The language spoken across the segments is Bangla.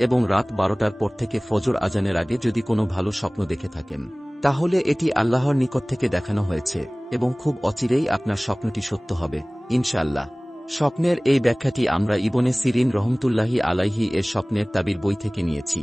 এবং রাত বারোটার পর থেকে ফজর আজানের আগে যদি কোনো ভালো স্বপ্ন দেখে থাকেন, তাহলে এটি আল্লাহর নিকট থেকে দেখানো হয়েছে, এবং খুব অচিরেই আপনার স্বপ্নটি সত্য হবে, ইনশাআল্লাহ। স্বপ্নের এই ব্যাখ্যাটি আমরা ইবনে সিরিন রহমতুল্লাহি আলাইহি এর স্বপ্নের তাবির বই থেকে নিয়েছি।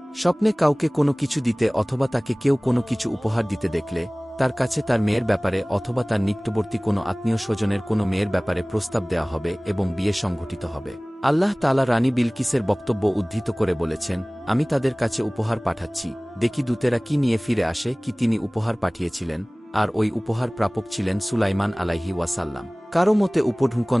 স্বপ্নে কাউকে কোনো কিছু দিতে অথবা তাকে কেউ কোনো কিছু উপহার দিতে দেখলে তার কাছে তার মেয়ের ব্যাপারে অথবা তার নিকটবর্তী কোনো আত্মীয় স্বজনের কোনো মেয়ের ব্যাপারে প্রস্তাব দেওয়া হবে এবং বিয়ে সংঘটিত হবে। আল্লাহ তালা রানী বিলকিসের বক্তব্য উদ্ধৃত করে বলেছেন, আমি তাদের কাছে উপহার পাঠাচ্ছি। দেখি দূতেরা কি নিয়ে ফিরে আসে, কি তিনি উপহার পাঠিয়েছিলেন, আর ওই উপহার প্রাপক ছিলেন সুলাইমান আলাইহি ওয়াসাল্লাম। কারও মতে উপঢুকন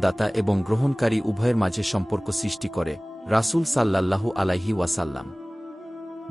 দাতা এবং গ্রহণকারী উভয়ের মাঝে সম্পর্ক সৃষ্টি করে, রাসূল সাল্লাল্লাহু আলাইহি ওয়াসাল্লাম।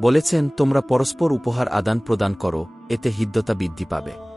বলেছেন, তোমরা পরস্পর উপহার আদান প্রদান করো এতে হৃদ্যতা বৃদ্ধি পাবে।